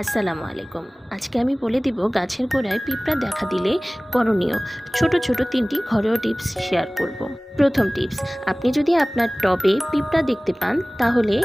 আসসালামু আলাইকুম। আজকে আমি বলে দিব গাছের গোড়ায় পিঁপড়া দেখা দিলে করণীয়। ছোট ছোট তিনটি ঘরোয়া টিপস শেয়ার করব। প্রথম টিপস, আপনি যদি আপনার টবে পিঁপড়া দেখতে পান, তাহলে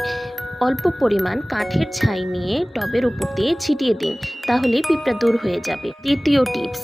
অল্প পরিমাণ কাঠের ছাই নিয়ে টবের উপর দিয়ে ছিটিয়ে দিন, তাহলে পিঁপড়া দূর হয়ে যাবে। তৃতীয় টিপস,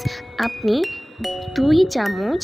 আপনি দুই চামচ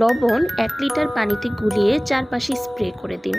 লবণ এক লিটার পানিতে গুলিয়ে চারপাশে স্প্রে করে দিন।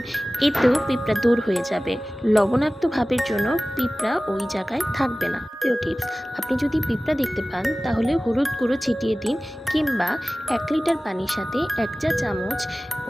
এতেও পিঁপড়া দূর হয়ে যাবে। লবণাক্ত ভাবের জন্য পিঁপড়া ওই জায়গায় থাকবে না। তৃতীয় টিপস, আপনি যদি পিঁপড়া দেখতে পান, তাহলে হলুদ গুঁড়ো ছিটিয়ে দিন কিংবা এক লিটার পানির সাথে এক চা চামচ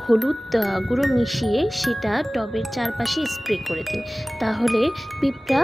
হলুদ গুঁড়ো মিশিয়ে সেটা টবের চারপাশে স্প্রে করে দিন। তাহলে পিঁপড়া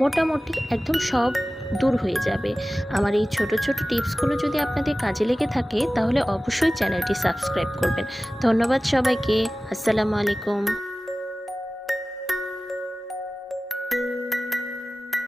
মোটামুটি একদম সব দূর হয়ে যাবে। আমার এই ছোট ছোট টিপসগুলো যদি আপনাদের কাজে লেগে থাকে, তাহলে অবশ্যই চ্যানেলটি সাবস্ক্রাইব করবেন। ধন্যবাদ সবাইকে। আসসালামু আলাইকুম।